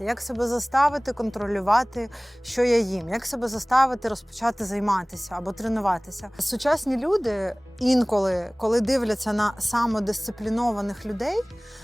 Як себе заставити контролювати, що я їм, як себе заставити розпочати займатися або тренуватися. Сучасні люди інколи, коли дивляться на самодисциплінованих людей,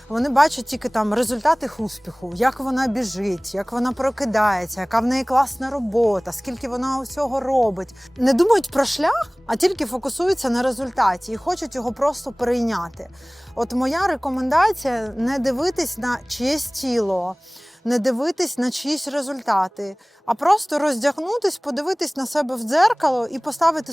вони бачать тільки там результати їх успіху, як вона біжить, як вона прокидається, яка в неї класна робота, скільки вона усього робить. Не думають про шлях, а тільки фокусуються на результаті і хочуть його просто перейняти. От моя рекомендація не дивитись на чиєсь тіло не дивитись на чиїсь результати, а просто роздягнутись, подивитись на себе в дзеркало і поставити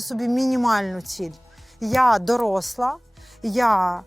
собі мінімальну ціль. Я доросла, я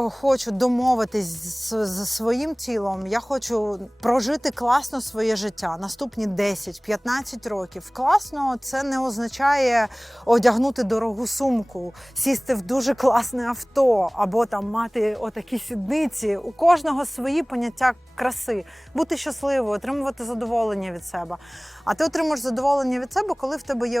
хочу домовитись з, з своїм тілом. Я хочу прожити класно своє життя наступні 10-15 років. Класно це не означає одягнути дорогу сумку, сісти в дуже класне авто або там мати отакі сідниці. У кожного свої поняття краси, бути щасливою, отримувати задоволення від себе. А ти отримуєш задоволення від себе, коли в тебе є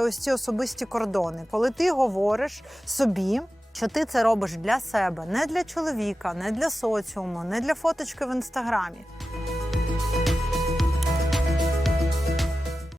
ось ці особисті кордони, коли ти говориш собі. Що ти це робиш для себе, не для чоловіка, не для соціуму, не для фоточки в інстаграмі.